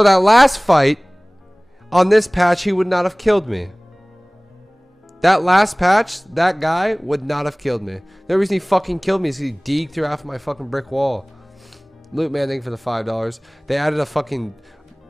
So that last fight on this patch, he would not have killed me. That last patch, that guy would not have killed me. The reason he fucking killed me is he deeked through half my fucking brick wall. Loot man, thank you for the five dollars. They added a fucking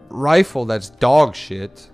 rifle that's dog shit.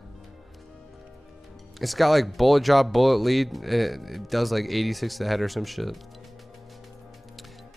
It's got like bullet drop, bullet lead. It, it does like 86 to the head or some shit.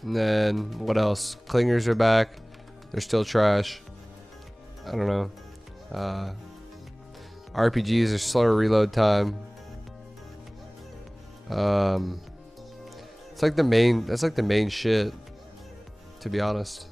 And then what else? Clingers are back. They're still trash. I don't know. Uh, RPGs are slower reload time. Um, it's like the main. That's like the main shit. To be honest.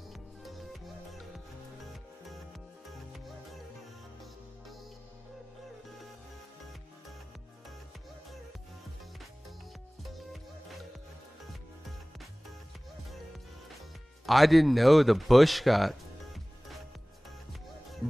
I didn't know the bush got.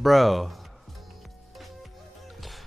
Bro.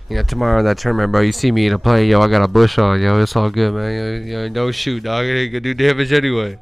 You know, tomorrow that tournament, bro, you see me in a plane, yo, I got a bush on, yo, it's all good, man. Yo, yo no shoot, dog. It ain't gonna do damage anyway.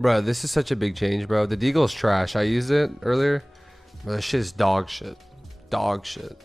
Bro, this is such a big change, bro. The Deagle's trash. I used it earlier. Bro, this shit is dog shit. Dog shit.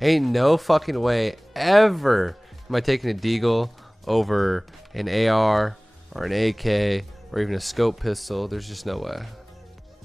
Ain't no fucking way ever am I taking a Deagle over an AR or an AK or even a scope pistol. There's just no way.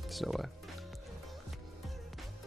There's no way.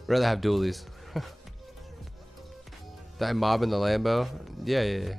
Rather have dualies. I mob in the Lambo? Yeah, yeah, yeah.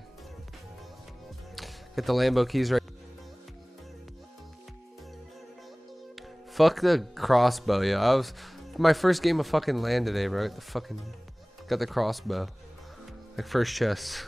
Get the Lambo keys right. Fuck the crossbow, yo. I was my first game of fucking land today, bro. The fucking got the crossbow. Like first chest.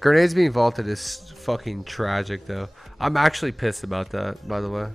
Grenades being vaulted is fucking tragic though. I'm actually pissed about that, by the way.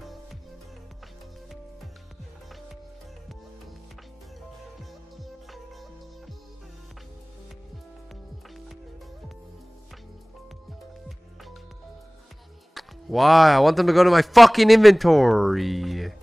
Why? I want them to go to my fucking inventory.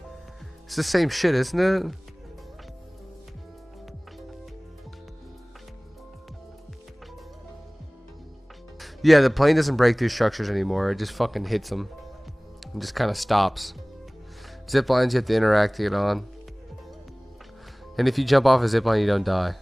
It's the same shit, isn't it? Yeah, the plane doesn't break through structures anymore. It just fucking hits them. And just kind of stops. Zip lines, you have to interact to get on. And if you jump off a zip line, you don't die.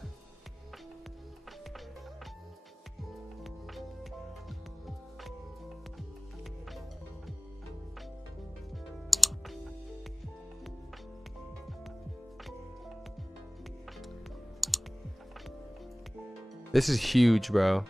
This is huge, bro.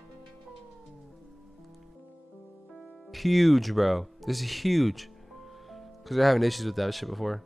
Huge, bro. This is huge. Because they're having issues with that shit before.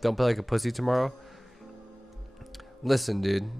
Don't play like a pussy tomorrow. Listen, dude.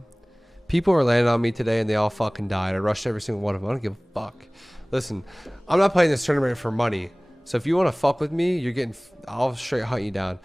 People are landing on me today and they all fucking died. I rushed every single one of them. I don't give a fuck. Listen, I'm not playing this tournament for money. So if you want to fuck with me, you're getting. I'll straight hunt you down.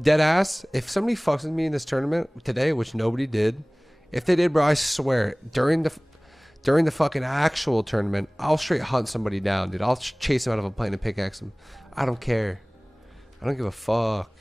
Dead ass. If somebody fucks with me in this tournament today, which nobody did, if they did, bro, I swear during the during the fucking actual tournament, I'll straight hunt somebody down, dude. I'll chase them out of a plane and pickaxe them. I don't care. I don't give a fuck.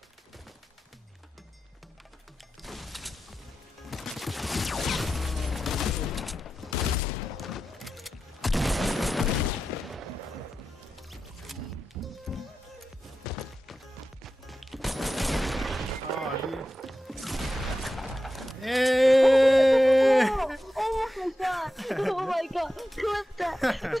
Oh my god! Clip that!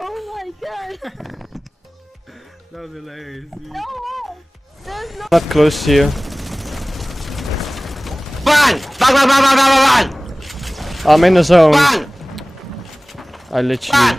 oh my god! That was hilarious. Dude. No! There's no- Not close to you. Bang! Bang, bang, bang, bang, bang, bang, I'm in the zone. bang! I literally. Bang!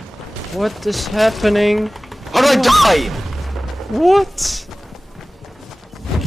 What is happening? How do I die? What?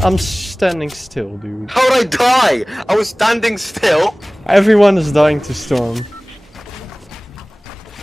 I'm standing still, dude. How would I die? I was standing still. Everyone is dying to storm.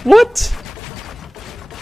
What?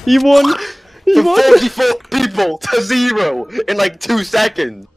He won. He From won. 44 people to zero in like two seconds.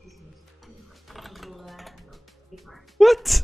What?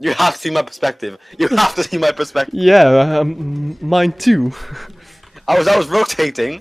You have to see my perspective. You have to see my perspective. Yeah, um, mine too. I was I was rotating.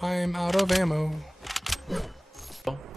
I'm out of ammo.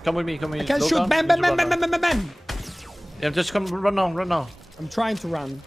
Come with me, come with me. I can Slow shoot. down, Bam, you bam, need to bam, run bam, now. bam, bam, bam. Yeah, just come, run now, run now. I'm trying to run.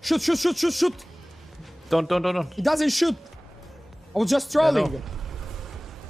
Shoot, shoot, shoot, shoot, shoot. Don't, don't, don't, don't. He doesn't shoot. I was just Yeah, trolling. no.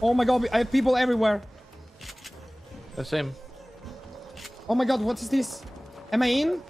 Oh my god, I have people everywhere. The same. Oh my god, what is this? Am I in?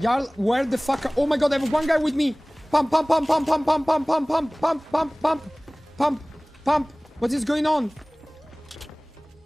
Jarl, where the fuck? Oh my god, I have one guy with me. Pump, pump, pump, pump, pump, pump, pump, pump, pump, pump, pump, pump, pump, pump. What is going on?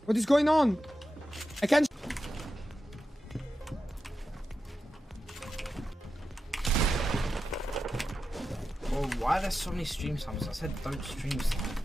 What is going on? I can't. Oh, why are there so many stream sounds? I said don't stream sound.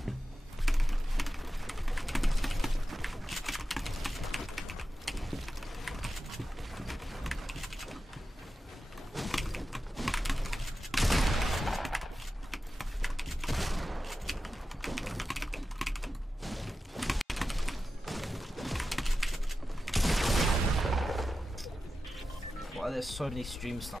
Why there's so many streams now?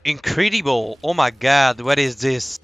Incredible! Oh my god, what is this?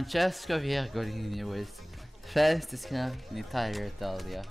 Francesco Virgolini with fastest snap in entire Italia.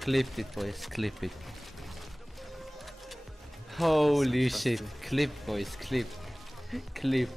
Clip it boys, clip it. Holy shit, clip boys, clip. Clip.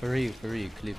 For real, for real, clip.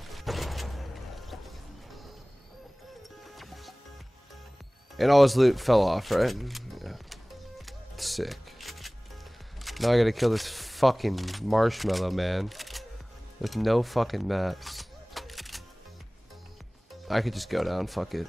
And all his loot fell off, right? Yeah. Sick. Now I gotta kill this fucking marshmallow man. With no fucking mats. I could just go down, fuck it.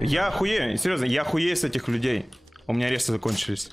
Я охуею, серьезно, я охуею с этих людей. У меня аресты закончились.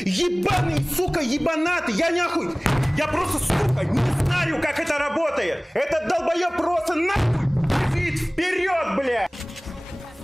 Ебаный, сука, ебанатый! Я не охуй! Я просто, сука, не знаю, как это работает! Этот долбоеб просто нахуй бежит вперед, бля!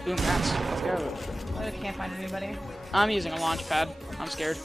Boom mats. Let's go. I can't find anybody. I'm using a launch pad. I'm scared.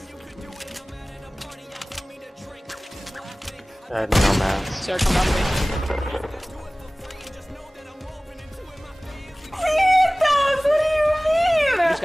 I had no math. Sarah, come down to me.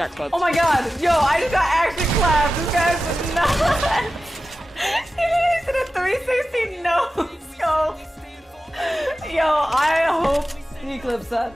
Got clipped. Oh my god, yo, I just got actually clapped. This guy's nuts. he just did a 360 no scope. Yo, I hope he clips that.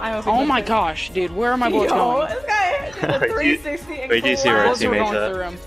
I hope he Oh my it. gosh, dude, where are my bullets Yo, going? this guy did a 360 and wait, do you see where collapsed. Teammates going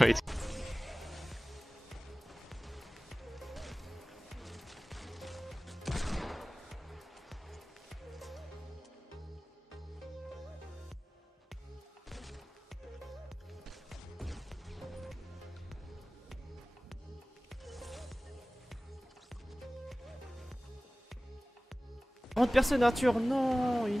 Oh, de personne, Arthur, non Il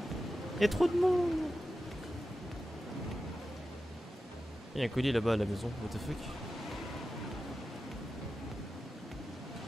y a trop de monde. Il y a un colis là-bas à la maison, what the fuck.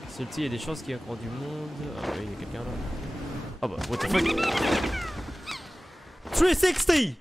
Celui-ci, il y a des chances qu'il y ait encore du monde. Ah ouais, il y a quelqu'un là. Ah bah, what the fuck. 360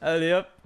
Allez hop